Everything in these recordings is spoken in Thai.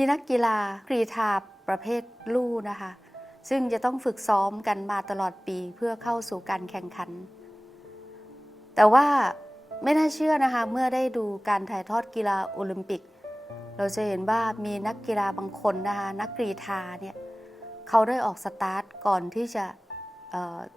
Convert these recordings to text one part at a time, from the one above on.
มีนักกีฬากรีฑาประเภทลู่นะคะ ซึ่งจะต้องฝึกซ้อมกันมาตลอดปีเพื่อเข้าสู่การแข่งขัน แต่ว่าไม่น่าเชื่อนะคะ เมื่อได้ดูการถ่ายทอดกีฬาโอลิมปิก เราจะเห็นว่ามีนักกีฬาบางคนนะคะ นักกรีฑาเนี่ยเขาได้ออกสตาร์ทก่อนที่จะ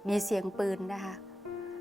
มีเสียงปืนนะคะ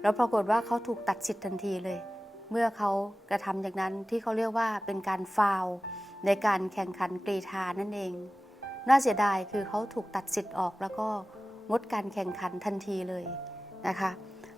แล้วปรากฏว่าเขาถูกตัดสิทธิ์ทันทีเลย เมื่อเขากระทำอย่างนั้นที่เขาเรียกว่าเป็นการฟาว ในการแข่งขันกรีฑานั่นเอง น่าเสียดายคือเขาถูกตัดสิทธิ์ออกแล้วก็งดการแข่งขันทันทีเลยนะคะ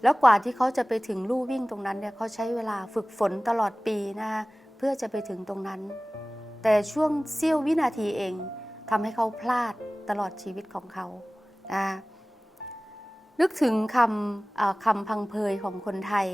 แล้วกว่าที่เขาจะไปถึงลู่วิ่งตรงนั้นเนี่ยเขาใช้เวลาฝึกฝนตลอดปีนะคะเพื่อจะไปถึงตรงนั้น แต่ช่วงเสี้ยววินาทีเองทำให้เขาพลาดตลอดชีวิตของเขานะคะนึกถึงคำคำพังเพยของคนไทย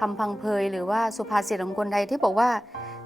คำพังเพยหรือว่าสุภาษิตของคนไทยที่บอกว่า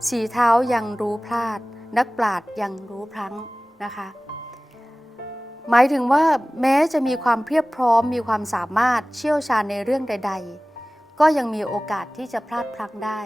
สีเท้ายังรู้พลาด นักปราดยังรู้พลั้งนะคะ หมายถึงว่าแม้จะมีความเพียบพร้อมมีความสามารถเชี่ยวชาญในเรื่องใด ๆ ก็ยังมีโอกาสที่จะพลาดพลั้งได้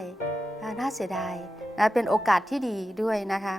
นะน่าเสียดายนะเป็นโอกาสที่ดีด้วยนะคะ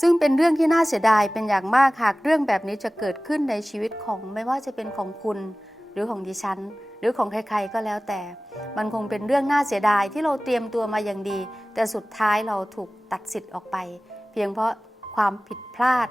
ซึ่งเป็นเรื่องที่น่าเสียดายเป็นอย่างมากหากเรื่องแบบนี้จะเกิดขึ้นในชีวิตของไม่ว่าจะเป็นของคุณหรือของดิฉัน หรือของใครๆก็แล้วแต่ มันคงเป็นเรื่องน่าเสียดายที่เราเตรียมตัวมาอย่างดี แต่สุดท้ายเราถูกตัดสิทธิ์ออกไป เพียงเพราะความผิดพลาด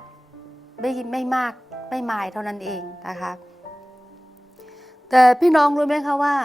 ไม่ไม่มากไม่มายเท่านั้นเองนะคะแต่พี่น้องรู้ไหมคะว่า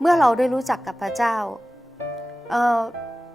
เมื่อเราได้รู้จักกับพระเจ้า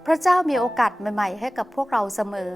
พระเจ้ามีโอกาสใหม่ ๆ ให้กับพวกเราเสมอ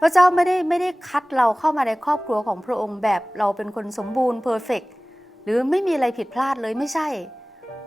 พระเจ้าไม่ได้ไม่ได้คัดเราเข้ามาในครอบครัวของพระองค์แบบเราเป็นคนสมบูรณ์เพอร์เฟก หรือไม่มีอะไรผิดพลาดเลยไม่ใช่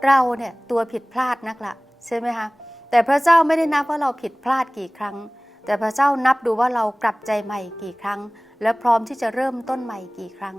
เราเนี่ยตัวผิดพลาดนักละใช่ไหมคะแต่พระเจ้าไม่ได้นับว่าเราผิดพลาดกี่ครั้ง แต่พระเจ้านับดูว่าเรากลับใจใหม่กี่ครั้ง และพร้อมที่จะเริ่มต้นใหม่กี่ครั้ง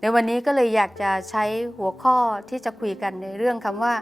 ในวันนี้ก็เลยอยากจะใช้หัวข้อที่จะคุยกันในเรื่องคำว่า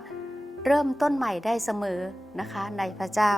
เริ่มต้นใหม่ได้เสมอนะคะในพระเจ้า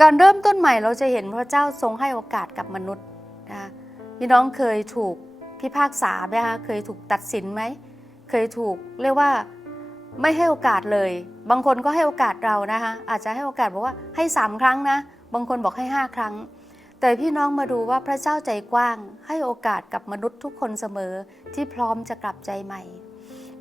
การเริ่มต้นใหม่เราจะเห็นพระเจ้าทรงให้โอกาสกับมนุษย์นะพี่น้องเคยถูก พิพากษาไหมคะเคยถูกตัดสินไหม เคยถูกเรียกว่าไม่ให้โอกาสเลย บางคนก็ให้โอกาสเรานะคะอาจจะให้โอกาสบอกว่าให้สามครั้งนะ บางคนบอกให้ห้าครั้ง แต่พี่น้องมาดูว่าพระเจ้าใจกว้าง ให้โอกาสกับมนุษย์ทุกคนเสมอที่พร้อมจะกลับใจใหม่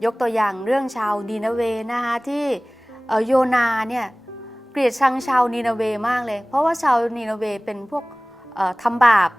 ยกตัวอย่างเรื่องชาวดีนาเวนะคะที่โยนาเนี่ยเกลียดชังชาวนีนาเวมากเลย เพราะว่าชาวนีนาเวเป็นพวกทำบาป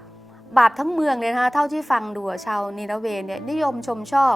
บาปทั้งเมืองเลยนะคะเท่าที่ฟังดูชาวนีนาเวเนี่ยนิยมชมชอบ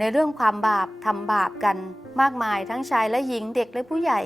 ในเรื่องความบาปทำบาปกันมากมาย ทั้งชายและหญิงเด็กและผู้ใหญ่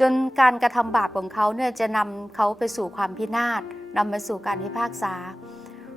จนการกระทำบาปของเขาเนี่ยจะนำเขาไปสู่ความพินาศนำมาสู่การพิพากษา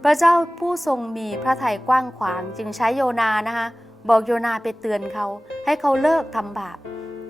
พระเจ้าผู้ทรงมีพระทัยกว้างขวาง จึงใช้โยนานะคะบอกโยนาไปเตือนเขา ให้เขาเลิกทำบาป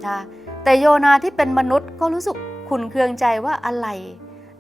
นะแต่โยนาที่เป็นมนุษย์ก็รู้สึกขุนเคืองใจว่าอะไร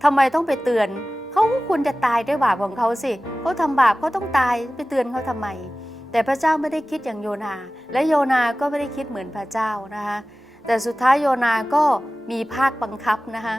ทำไมต้องไปเตือน เขาก็ควรจะตายด้วยบาปของเขาสิเขาทำบาปเขาต้องตายไปเตือนเขาทำไม แต่พระเจ้าไม่ได้คิดอย่างโยนา และโยนาก็ไม่ได้คิดเหมือนพระเจ้านะคะแต่สุดท้ายโยนาก็มีภาคบังคับนะคะ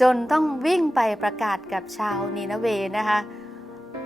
จนต้องวิ่งไปประกาศกับชาวนีนาเวนะคะ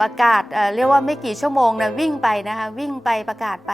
ประกาศเออเรียกว่าไม่กี่ชั่วโมงนะวิ่งไปนะคะวิ่งไปประกาศไป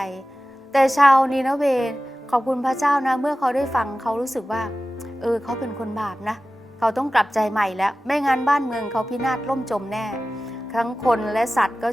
แต่ชาวนีนาเวขอบคุณพระเจ้านะเมื่อเขาได้ฟังเขารู้สึกว่าเออเขาเป็นคนบาปนะเเขาต้องกลับใจใหม่แล้ว ไม่งั้นบ้านเมืองเขาพินาศล่มจมแน่ ทั้งคนและสัตว์ก็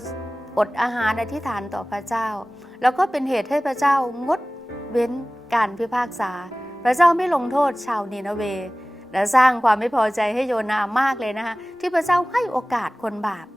อดอาหารอธิษฐานต่อพระเจ้า แล้วก็เป็นเหตุให้พระเจ้างดเว้นการพิพากษา พระเจ้าไม่ลงโทษชาวนีนาเว และสร้างความไม่พอใจให้โยนามากเลยนะคะที่พระเจ้าให้โอกาสคนบาป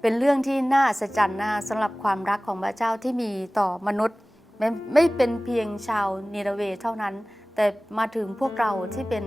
เป็นเรื่องที่น่าอัศจรนะคะสำหรับความรักของพระเจ้าที่มีต่อมนุษย์ไม่ไม่เป็นเพียงชาวนีนาเวเท่านั้น แต่มาถึงพวกเราที่เป็น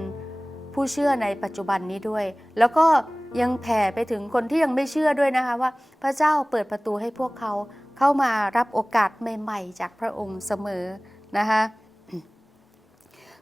ผู้เชื่อในปัจจุบันนี้ด้วย แล้วก็ยังแผ่ไปถึงคนที่ยังไม่เชื่อด้วยนะคะว่า พระเจ้าเปิดประตูให้พวกเขาเข้ามารับโอกาสใหม่ ๆ จากพระองค์เสมอนะคะ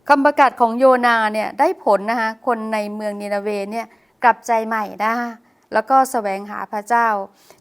คำประกาศของโยนาเนี่ยได้ผลนะคะคนในเมืองนินาเวเนี่ยกลับใจใหม่นะคะแล้วก็แสวงหาพระเจ้า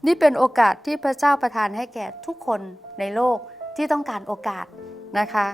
นี่เป็นโอกาสที่พระเจ้าประทานให้แก่ทุกคนในโลกที่ต้องการโอกาสนะคะ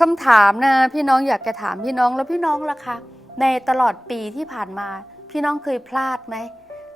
คำถามนะพี่น้องอยากจะถามพี่น้องแล้วพี่น้องล่ะคะ ในตลอดปีที่ผ่านมา พี่น้องเคยพลาดไหม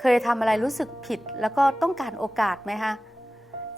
เคยทำอะไรรู้สึกผิด แล้วก็ต้องการโอกาสไหมคะ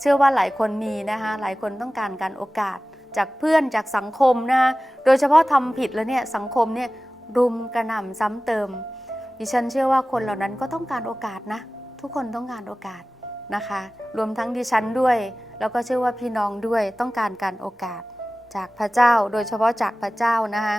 เชื่อว่าหลายคนมีนะคะหลายคนต้องการการโอกาส จากเพื่อนจากสังคมนะคะโดยเฉพาะทำผิดแล้วเนี่ยสังคมเนี่ยรุมกระหน่ำซ้ำเติม ดิฉันเชื่อว่าคนเหล่านั้นก็ต้องการโอกาสนะ ทุกคนต้องการโอกาสนะคะ รวมทั้งดิฉันด้วย แล้วก็เชื่อว่าพี่น้องด้วยต้องการการโอกาสจากพระเจ้า โดยเฉพาะจากพระเจ้านะคะ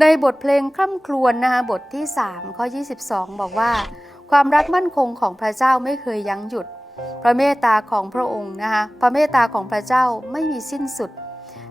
ในบทเพลงคร่ำครวญนะคะบทที่ 3 ข้อ 22 บอกว่า ความรักมั่นคงของพระเจ้าไม่เคยยั้งหยุด พระเมตตาของพระองค์นะคะพระเมตตาของพระเจ้าไม่มีสิ้นสุด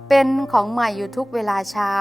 เป็นของใหม่อยู่ทุกเวลาเช้า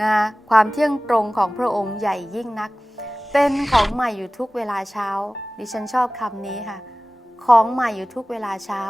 นะคะความเที่ยงตรงของพระองค์ใหญ่ยิ่งนัก เป็นของใหม่อยู่ทุกเวลาเช้า ดิฉันชอบคำนี้ค่ะ ของใหม่อยู่ทุกเวลาเช้า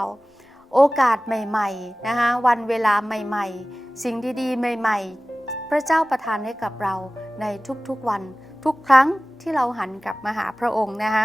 โอกาสใหม่ๆนะคะวันเวลาใหม่ ๆ สิ่งดีๆ ใหม่ ๆ พระเจ้าประทานให้กับเราในทุกๆวัน ทุกครั้งที่เราหันกลับมาหาพระองค์นะคะ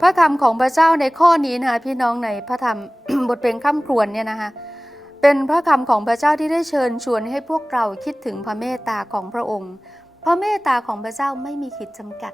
พระคำของพระเจ้าในข้อนี้นะคะพี่น้องในพระธรรมบทเพลงข้ามครวนเนี่ยนะคะเป็นพระคำของพระเจ้าที่ได้เชิญชวนให้พวกเราคิดถึงพระเมตตาของพระองค์ พระเมตตาของพระเจ้าไม่มีขีดจำกัด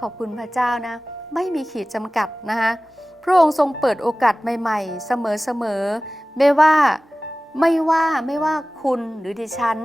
ขอบคุณพระเจ้านะ ไม่มีขีดจำกัดนะคะพระองค์ทรงเปิดโอกาสใหม่ ๆ เสมอๆไม่ว่า ไม่ว่าไม่ว่าคุณหรือดิฉัน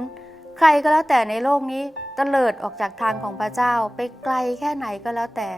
ใครก็แล้วแต่ในโลกนี้ตะเลิดออกจากทางของพระเจ้าไปไกลแค่ไหนก็แล้วแต่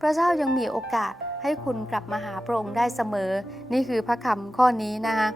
พระเจ้ายังมีโอกาสให้คุณกลับมาหาพระองค์ได้เสมอ นี่คือพระคำข้อนี้นะคะ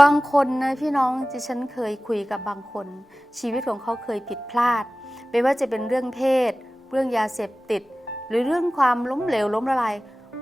บางคนนะพี่น้องที่ฉันเคยคุยกับบางคน ชีวิตของเขาเคยผิดพลาด ไม่ว่าจะเป็นเรื่องเพศ เรื่องยาเสพติด หรือเรื่องความล้มเหลวล้มละลาย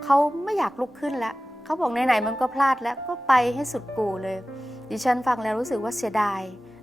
เขาไม่อยากลุกขึ้นแล้วเขาบอกไหนๆมันก็พลาดแล้วก็ไปให้สุดกูเลย ดิฉันฟังแล้วรู้สึกว่าเสียดาย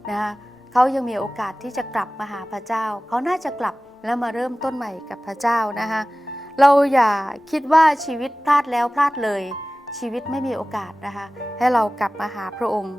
นะคะเขายังมีโอกาสที่จะกลับมาหาพระเจ้า เขาน่าจะกลับแล้วมาเริ่มต้นใหม่กับพระเจ้านะคะเราอย่าคิดว่าชีวิตพลาดแล้วพลาดเลย ชีวิตไม่มีโอกาสนะคะ ให้เรากลับมาหาพระองค์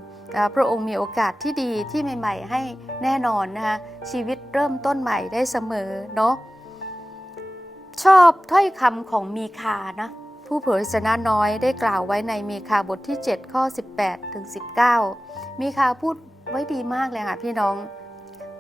พระองค์มีโอกาสที่ดีที่ใหม่ ๆ ให้แน่นอนนะคะชีวิตเริ่มต้นใหม่ได้เสมอเนาะชอบถ้อยคำของมีคานะ ผู้เผยชนะน้อยได้กล่าวไว้ในมีคาบทที่ 7 ข้อ 18 ถึง 19 มีคาพูดไว้ดีมากเลยค่ะพี่น้อง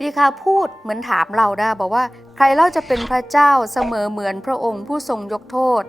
มีคาพูดเหมือนถามเราได้บอกว่าใครเล่าจะเป็นพระเจ้าเสมอเหมือนพระองค์ผู้ทรงยกโทษ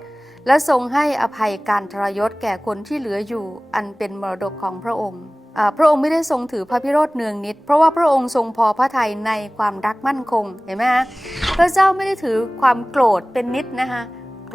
และทรงให้อภัยการทรยศแก่คนที่เหลืออยู่อันเป็นมรดกของพระองค์พระองค์ไม่ได้ทรงถือพระพิโรธเนืองนิด เพราะว่าพระองค์ทรงพอพระทัยในความรักมั่นคงเห็นไหมฮะพระเจ้าไม่ได้ถือความโกรธเป็นนิดนะคะ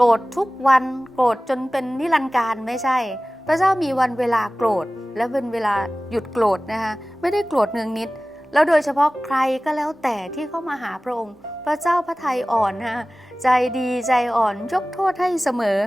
โกรธทุกวันโกรธจนเป็นนิรันดร์การไม่ใช่ พระเจ้ามีวันเวลาโกรธ และเป็นเวลาหยุดโกรธนะคะไม่ได้โกรธเนืองนิด แล้วโดยเฉพาะใครก็แล้วแต่ที่เข้ามาหาพระองค์ พระเจ้าพระทัยอ่อนนะใจดีใจอ่อนยกโทษให้เสมอ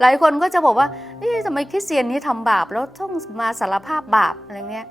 หลายคนก็จะบอกว่านี่ทำไมคริสเตียนนี้ทำบาปแล้วต้องมาสารภาพบาปอะไรเงี้ย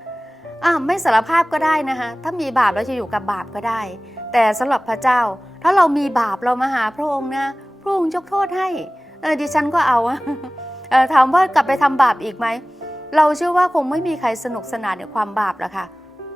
อะไม่สารภาพก็ได้นะคะถ้ามีบาปแล้วจะอยู่กับบาปก็ได้ แต่สำหรับพระเจ้าถ้าเรามีบาปเรามาหาพระองค์นะ พระองค์ยกโทษให้เออดิฉันก็เอาเออถามว่ากลับไปทำบาปอีกไหมเราเชื่อว่าคงไม่มีใครสนุกสนานในความบาปหรอกค่ะ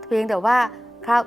เพียงแต่ว่า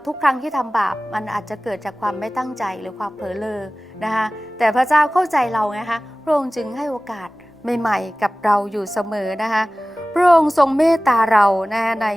ทุกครั้งที่ทำบาปมันอาจจะเกิดจากความไม่ตั้งใจหรือความเผลอเลอนะคะแต่พระเจ้าเข้าใจเราไงคะพระองค์จึงให้โอกาสใหม่ๆ กับเราอยู่เสมอนะคะพระองค์ทรงเมตตาเรานะใน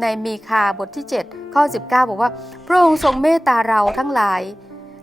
ในมีคาบทที่ 7 ข้อ 19 บอกว่า พระองค์ทรงเมตตาเราทั้งหลาย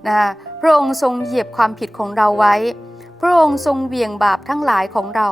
นะคะ ระองค์ทรงเหยียบความผิดของเราไว้ พระองค์ทรงเบี่ยงบาปทั้งหลายของเรา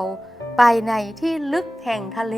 ไปในที่ลึกแห่งทะเล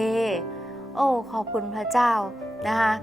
โอ้ขอบคุณพระเจ้านะคะ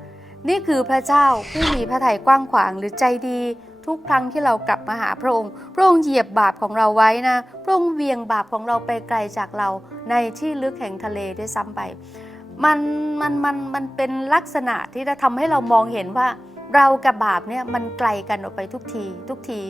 นี่คือพระเจ้าผู้มีพระทัยกว้างขวางหรือใจดี ทุกครั้งที่เรากลับมาหาพระองค์ พระองค์เหยียบบาปของเราไว้นะ พระองค์เวียงบาปของเราไปไกลจากเราในที่ลึกแห่งทะเลด้วยซ้ำไป มันมันมันมันเป็นลักษณะที่จะทำให้เรามองเห็นว่า เรากับบาปเนี่ยมันไกลกันออกไปทุกที ทุกที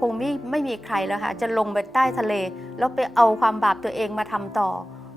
คงไม่ไม่มีใครแล้วค่ะจะลงไปใต้ทะเล แล้วไปเอาความบาปตัวเองมาทำต่อ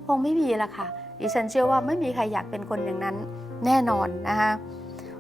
คงไม่มีละค่ะ ดิฉันเชื่อว่าไม่มีใครอยากเป็นคนอย่างนั้นแน่นอนนะคะ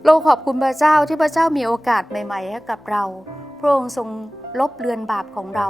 เราขอบคุณพระเจ้าที่พระเจ้ามีโอกาสใหม่ ๆ ให้กับเรา พระองค์ทรงลบเลือนบาปของเรา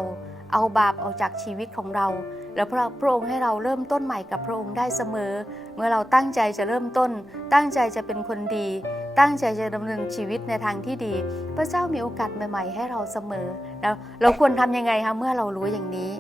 เอาบาปออกจากชีวิตของเรา แล้วพระพระองค์ให้เราเริ่มต้นใหม่กับพระองค์ได้เสมอ เมื่อเราตั้งใจจะเริ่มต้น ตั้งใจจะเป็นคนดี ตั้งใจจะดำเนินชีวิตในทางที่ดี พระเจ้ามีโอกาสใหม่ ๆ ให้เราเสมอแล้วเราควรทำยังไงคะเมื่อเรารู้อย่างนี้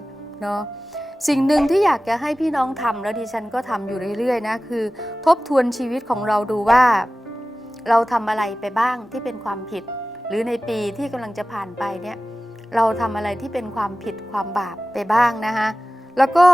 เนาะสิ่งหนึ่งที่อยากจะให้พี่น้องทำแล้วดิฉันก็ทำอยู่เรื่อยๆนะคือ ทบทวนชีวิตของเราดูว่า เราทำอะไรไปบ้างที่เป็นความผิด หรือในปีที่กำลังจะผ่านไปเนี่ยเราทำอะไรที่เป็นความผิดความบาปไปบ้างนะคะแล้วก็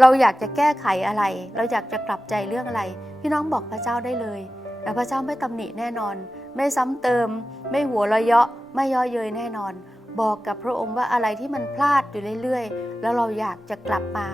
เราอยากจะแก้ไขอะไร เราอยากจะกลับใจเรื่องอะไร พี่น้องบอกพระเจ้าได้เลย แต่พระเจ้าไม่ตำหนิแน่นอน ไม่ซ้ำเติม ไม่หัวเราะเยาะไม่ย่อเย้ยแน่นอน บอกกับพระองค์ว่าอะไรที่มันพลาดอยู่เรื่อยๆ แล้วเราอยากจะกลับมา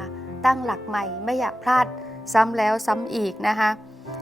ตั้งหลักใหม่ ไม่อยากพลาดซ้ำแล้วซ้ำอีกนะคะ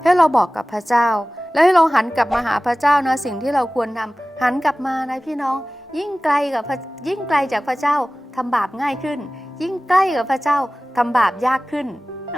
ให้เราบอกกับพระเจ้า แล้วให้เราหันกลับมาหาพระเจ้านะสิ่งที่เราควรทำหันกลับมานะพี่น้อง ยิ่งไกลกับพยิ่งไกลจากพระเจ้าทำบาปง่ายขึ้น ยิ่งใกล้กับพระเจ้าทำบาปยากขึ้น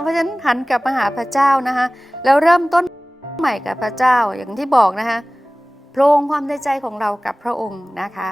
เพราะฉะนั้นหันกลับมาหาพระเจ้านะคะแล้วเริ่มต้น ใหม่กับพระเจ้าอย่างที่บอกนะคะโปรงความในใจของเรากับพระองค์นะคะ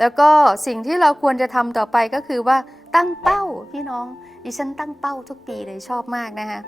แล้วก็สิ่งที่เราควรจะทำต่อไปก็คือว่าตั้งเป้าพี่น้องดิฉันตั้งเป้าทุกปีเลยชอบมากนะคะ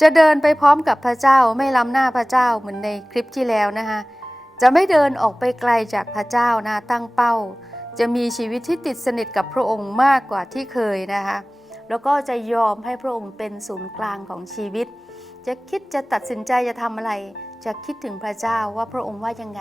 จะเดินไปพร้อมกับพระเจ้าไม่ล้ำหน้าพระเจ้าเหมือนในคลิปที่แล้วนะคะจะไม่เดินออกไปไกลจากพระเจ้านะตั้งเป้า จะมีชีวิตที่ติดสนิทกับพระองค์มากกว่าที่เคยนะคะแล้วก็จะยอมให้พระองค์เป็นศูนย์กลางของชีวิต จะคิดจะตัดสินใจจะทำอะไร จะคิดถึงพระเจ้าว่าพระองค์ว่ายังไง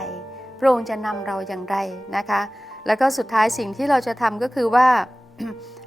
พระองค์จะนำเราอย่างไรนะคะ แล้วก็สุดท้ายสิ่งที่เราจะทำก็คือว่า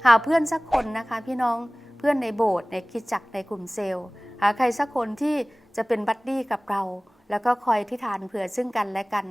หาเพื่อนสักคนนะคะ พี่น้องเพื่อนในโบสถ์ในคิดจักในกลุ่มเซลล์หาใครสักคนที่จะเป็นบัดดี้กับเรา แล้วก็คอยที่ฐานเผื่อซึ่งกันและกัน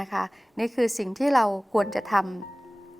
นะคะ นี่คือสิ่งที่เราควรจะท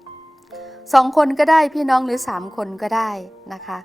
ำสองคนก็ได้พี่น้องหรือสามคนก็ได้นะคะ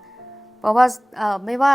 เพราะว่าไม่ว่า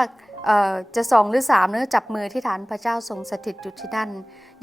จะสองหรือสามเนื้อจับมือที่ฐานพระเจ้าทรงสถิตอยู่ที่นั่น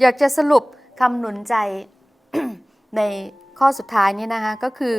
อยากจะสรุปคำหนุนใจในข้อสุดท้ายนี้นะคะก็คือ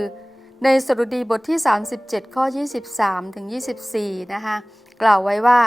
ในสรุดีบทที่ 37 ข้อ 23 ถึง 24 นะคะกล่าวไว้ว่า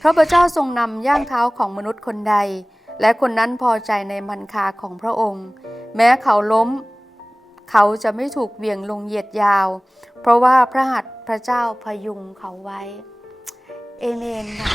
พระพเจ้าทรงนำย่างเท้าของมนุษย์คนใด และคนนั้นพอใจในมันคาของพระองค์ แม้เขาล้ม เขาจะไม่ถูกเบี่ยงลงเหยียดยาว เพราะว่าพระหัตถ์พระเจ้าพยุงเขาไว้ เอเมนค่ะ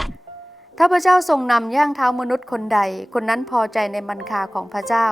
ถ้าพระเจ้าทรงนำย่างเท้ามนุษย์คนใด คนนั้นพอใจในมันคาของพระเจ้า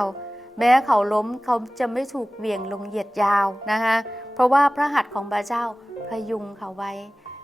แม้เขาล้มเขาจะไม่ถูกเหวี่ยงลงเหยียดยาวนะคะเพราะว่าพระหัตถ์ของพระเจ้าพยุงเขาไว้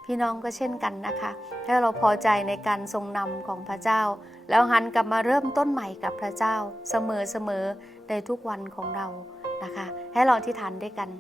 พี่น้องก็เช่นกันนะคะถ้าเราพอใจในการทรงนำของพระเจ้า แล้วหันกลับมาเริ่มต้นใหม่กับพระเจ้าเสมอๆในทุกวันของเรานะคะ ให้เราที่ฐานด้วยกัน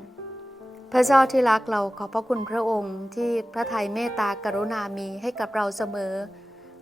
พระเจ้าที่รักเราขอบพระคุณพระองค์ที่พระทัยเมตตากรุณามีให้กับเราเสมอ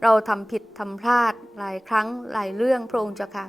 เราทำผิดทำพลาดหลายครั้งหลายเรื่องพระองค์เจ้าค่ะ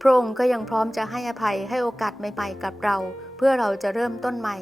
พระองค์ก็ยังพร้อมจะให้อภัยให้โอกาสใหม่ๆกับเรา เพื่อเราจะเริ่มต้นใหม่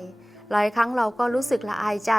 หลายครั้งเราก็รู้สึกละอายใจ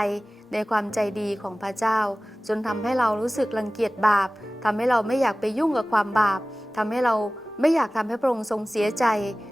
ในความใจดีของพระเจ้า จนทำให้เรารู้สึกรังเกียจบาปทำให้เราไม่อยากไปยุ่งกับความบาปทำให้เราไม่อยากทำให้พระองค์ทรงเสียใจ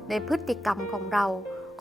ในพฤติกรรมของเรา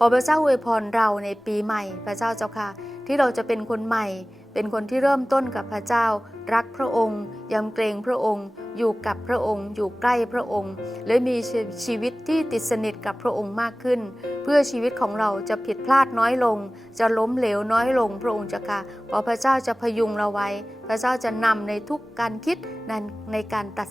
ขอพระเจ้าอวยพรเราในปีใหม่ พระเจ้าเจ้าค่ะ ที่เราจะเป็นคนใหม่ เป็นคนที่เริ่มต้นกับพระเจ้า รักพระองค์ ยำเกรงพระองค์ อยู่กับพระองค์ อยู่ใกล้พระองค์ และมีชีวิตที่ติดสนิทกับพระองค์มากขึ้น เพื่อชีวิตของเราจะผิดพลาดน้อยลง จะล้มเหลวน้อยลง พระองค์จ้าค่ะเพราะพระเจ้าจะพยุงเราไว้ พระเจ้าจะนำในทุกการคิดในในการตัด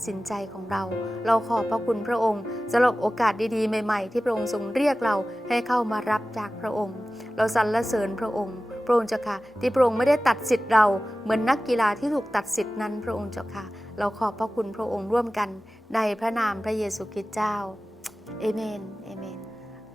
สินใจของเรา เราขอบพระคุณพระองค์สำหรับโอกาสดีๆ ใหม่ ๆ ที่พระองค์ทรงเรียกเราให้เข้ามารับจากพระองค์ เราสรรเสริญพระองค์ พระองค์เจ้าค่ะ ที่พระองค์ไม่ได้ตัดสิทธิ์เราเหมือนนักกีฬาที่ถูกตัดสิทธิ์นั้นพระองค์เจ้าค่ะ เราขอบพระคุณพระองค์ร่วมกันในพระนามพระเยซูคริสต์เจ้าเอเมนเอเมน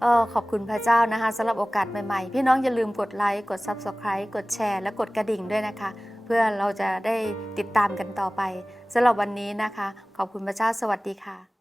เออขอบคุณพระเจ้านะคะสำหรับโอกาสใหม่ๆ พี่น้องอย่าลืมกดไลค์กด Subscribe กดแชร์ และกดกระดิ่งด้วยนะคะ เพื่อเราจะได้ติดตามกันต่อไปสำหรับวันนี้นะคะ ขอบคุณพระเจ้าสวัสดีค่ะ